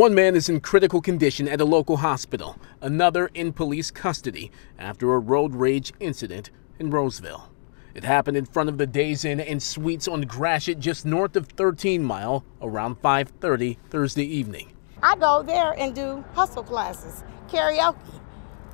One man is in critical condition at a local hospital, another in police custody after a road rage incident in Roseville. It happened in front of the Days Inn and Suites on Gratiot just north of 13 Mile around 5:30 Thursday evening. I go there and do hustle classes, karaoke.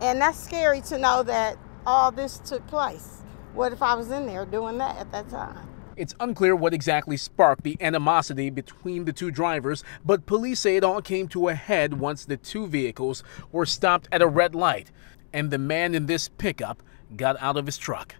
And that's scary to know that all this took place. What if I was in there doing that at that time? It's unclear what exactly sparked the animosity between the two drivers, but police say it all came to a head once the two vehicles were stopped at a red light and the man in this pickup got out of his truck.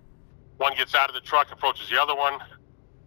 One gets out of the truck, approaches the other one.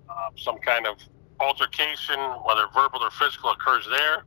Uh, some kind of altercation, whether verbal or physical, occurs there.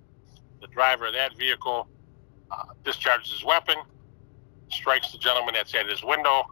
The driver of that vehicle uh, discharges his weapon, strikes the gentleman that's at his window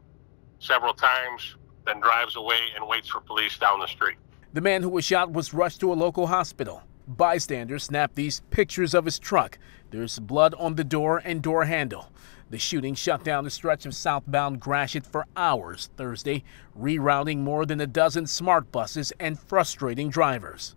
several times, then drives away and waits for police down the street. The man who was shot was rushed to a local hospital. Bystanders snapped these pictures of his truck. There's blood on the door and door handle. The shooting shut down the stretch of southbound Gratiot for hours Thursday, rerouting more than a dozen smart buses and frustrating drivers.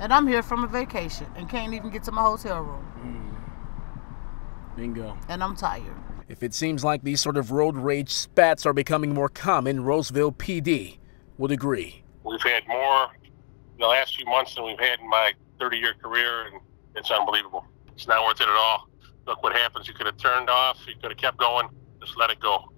And I'm here from a vacation and can't even get to my hotel room. Mm. Bingo. And I'm tired. If it seems like these sort of road rage spats are becoming more common, Roseville PD would agree. We've had more in the last few months than we've had in my 30 year career, and it's unbelievable. It's not worth it at all. Look what happens. You could have turned off, you could have kept going, just let it go.